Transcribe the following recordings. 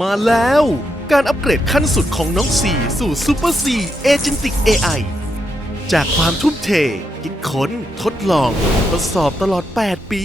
มาแล้ว การอัปเกรดขั้นสุดของน้องสีสู่ซูเปอร์ซีเอเจนติก AI จากความทุ่มเท คิดค้น ทดลอง ทดสอบตลอด 8 ปี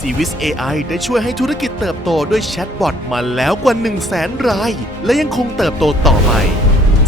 g v i s AI ได้ช่วยให้ธุรกิจเติบโตด้วยแชทบอทมาแล้วกว่า 1 0 0 0 0แสนราย และยังคงเติบโตต่อไป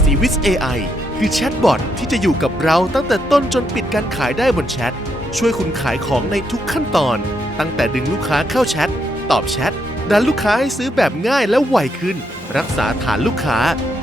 c v i s AI คือแชทบอทที่จะอยู่กับเราตั้งแต่ต้นจนปิดการขายได้บนแชทช่วยคุณขายของในทุกขั้นตอน ตั้งแต่ดึงลูกค้าเข้าแชทตอบแชท ดันลูกค้าให้ซื้อแบบง่ายและไวขึ้น รักษาฐานลูกค้า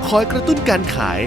คอยกระตุ้นการขาย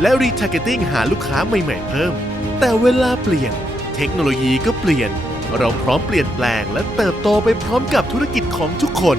และรีทาร์เก็ตติ้งหาลูกค้าใหม่ๆเพิ่ม แต่เวลาเปลี่ยน เทคโนโลยีก็เปลี่ยน เราพร้อมเปลี่ยนแปลง และเติบโตไปพร้อมกับธุรกิจของทุกคน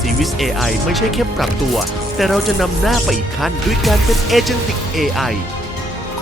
c v i s AI ไม่ใช่แค่ปรับตัว แต่เราจะนำหน้าไปอีกขั้นด้วยการเป็น Agentic AI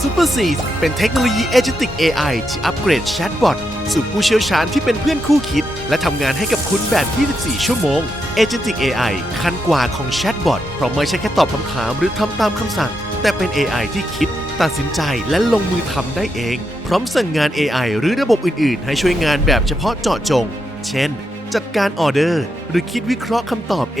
Super s e a เป็นเทคโนโลยี Agentic AI ที่อัปเกรดแชทบอทสู่ผู้เชี่ยวชาญที่เป็นเพื่อนคู่คิด และทำงานให้กับคุณแบบ 24 ชั่วโมง Agentic AI ขั้นกว่าของแชทบอทเพราะไม่ใช่แค่ตอบคำถามหรือทำตามคำสั่ง แต่เป็น AI ที่คิด ตัดสินใจและลงมือทำได้เอง พร้อมสั่งงาน AI หรือระบบอื่น ๆ ให้ช่วยงานแบบเฉพาะเจาะจง เช่น จัดการออเดอร์ หรือคิดวิเคราะห์คำตอบเ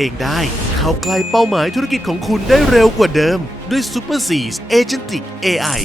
องได้ เข้าใกล้เป้าหมายธุรกิจของคุณได้เร็วกว่าเดิม ด้วย Super Seas Agentic AI